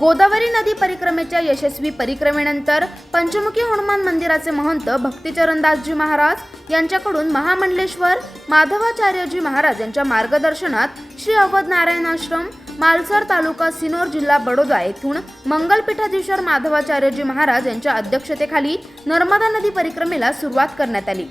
गोदावरी नदी परिक्रमेच्या यशस्वी परिक्रमेनंतर पंचमुखी हनुमान मंदिराचे महंत भक्तिचरणदासजी महाराज यांच्याकडून महामंडलेश्वर माधवाचार्यजी महाराज यांच्या मार्गदर्शनात श्री अवध नारायण आश्रम मालसर तालुका सिनोर जिल्हा बडोदा येथून मंगलपीठाधीश्वर माधवाचार्यजी महाराज यांच्या अध्यक्षतेखाली नर्मदा नदी परिक्रमेला सुरुवात करण्यात आली.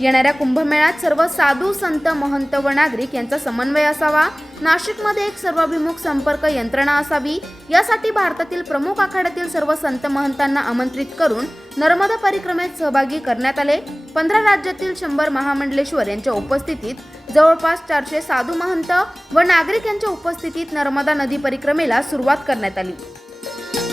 येणाऱ्या कुंभमेळ्यात सर्व साधू संत महंत व नागरिक यांचा समन्वय असावा. नाशिकमध्ये एक सर्वाभिमुख संपर्क यंत्रणा असावी. यासाठी भारतातील प्रमुख आखाड्यातील सर्व संत महंतांना आमंत्रित करून नर्मदा परिक्रमेत सहभागी करण्यात आले. पंधरा राज्यातील शंभर महामंडलेश्वर यांच्या उपस्थितीत जवळपास चारशे साधू महंत व नागरिक यांच्या उपस्थितीत नर्मदा नदी परिक्रमेला सुरुवात करण्यात आली.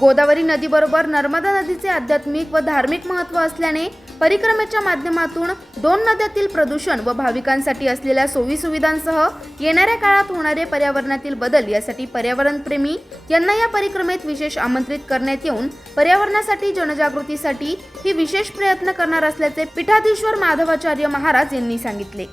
गोदावरी नदीबरोबर नर्मदा नदीचे आध्यात्मिक व धार्मिक महत्त्व असल्याने परिक्रमेच्या माध्यमातून दोन नद्यातील प्रदूषण व भाविकांसाठी असलेल्या सोयीसुविधांसह येणाऱ्या काळात होणारे पर्यावरणातील बदल यासाठी पर्यावरणप्रेमी यांना या परिक्रमेत विशेष आमंत्रित करण्यात येऊन पर्यावरणासाठी जनजागृतीसाठी ही विशेष प्रयत्न करणार असल्याचे पीठाधीश्वर माधवाचार्य महाराज यांनी सांगितले.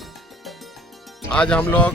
आज हम लोग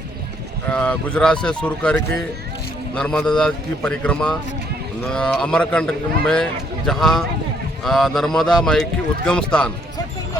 गुजरात से शुरू करके नर्मदा की परिक्रमा अमरकंड में जहाँ नर्मदा माई की उद्गम स्थान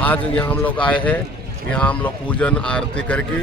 आज यहाँ हम लोग आए हैं। यहाँ हम लोग पूजन आरती करके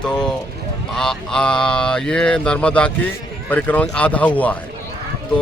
तो आ, आ, ये नर्मदा की परिक्रमा आधा हुआ है। तो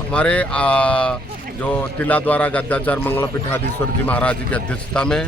हमारे आ, जो टिला द्वारा गद्दाचार मंगल पीठाधीश्वर जी महाराज जी की अध्यक्षता में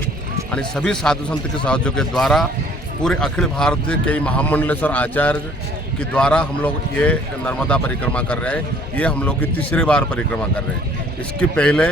आणि सभी साधु संत के सहयोग के द्वारा पूरे अखिल भारतीय कई महामंडलेश्वर आचार्य के द्वारा हम लोग ये नर्मदा परिक्रमा कर रहे हैं। ये हम लोग की तीसरी बार परिक्रमा कर रहे हैं। इसके पहले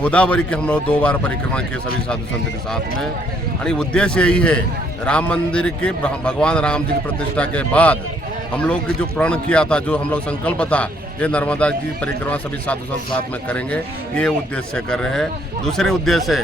गोदावरी की हम लोग दो बार परिक्रमा किए सभी साधु संत के साथ में। आणि उद्देश्य यही है, राम मंदिर के भगवान राम जी की प्रतिष्ठा के बाद हम लोग की जो प्रण किया था, जो हम लोग संकल्प था, ये नर्मदा की परिक्रमा सभी साधु संत साथ में करेंगे। ये उद्देश्य कर रहे हैं। दूसरे उद्देश्य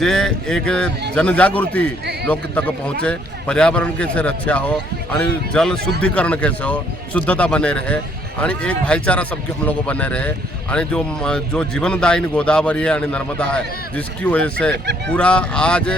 जे एक जनजागृति लोग तक पहुँचे पर्यावरण कैसे रक्षा हो आणि जल शुद्धिकरण कैसे हो शुद्धता बने रहे आणि एक भाईचारा सबके हम लोग बने रहे आणि जो जो जीवनदायिनी गोदावरी है आणि नर्मदा है जिसकी वजह से पूरा आज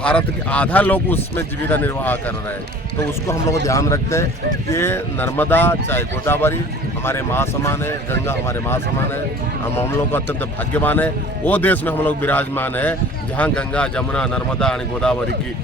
भारत के आधा लोग उसमें जीविका निर्वाह कर रहे हैं। तो उसको हम लोग ध्यान रखते हैं ये नर्मदा, चाहे गोदावरी, हमारे माँ समान है, गंगा हमारे माँ समान है, हम हम लोग अत्यंत भाग्यवान है। वो देश में हम लोग विराजमान है, जहाँ गंगा, जमुना, नर्मदा और गोदावरी की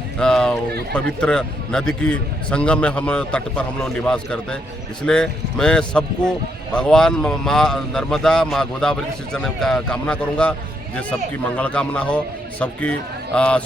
पवित्र नदी की संगम में हम तट पर हम लोग निवास करते हैं। इसलिए मैं सबको भगवान माँ नर्मदा, माँ, गोदावरी की सिंचन का, कामना करूँगा, जे सबकी मंगल कामना हो, सबकी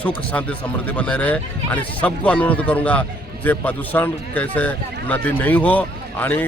सुख शांति समृद्धि बने रहे। आणि सबको अनुरोध करूँगा जे प्रदूषण कैसे नदी नहीं हो आणि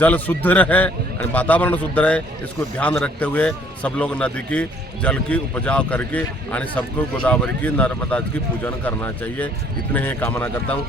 जल शुद्ध रहे आणि वातावरण शुद्ध रहे इसको ध्यान रखते हुए सब लोग नदी की जल की उपजाव करके आणि सबको गोदावरी की नर्मदा की पूजन करना चाहिए। इतने ही कामना करता हूँ।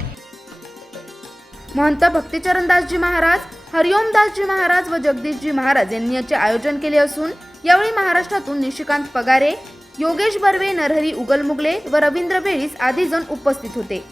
महंत भक्तिचरणदासजी महाराज हरिओमदासजी महाराज व जगदीशजी महाराज यांनी याचे आयोजन केले असून यावेळी महाराष्ट्रातून निशिकांत पगारे योगेश बर्वे नरहरी उगलमुगले व रवींद्र बेळीस आदी जण उपस्थित होते.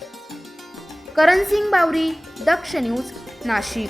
करणसिंग बावरी दक्ष न्यूज नाशिक.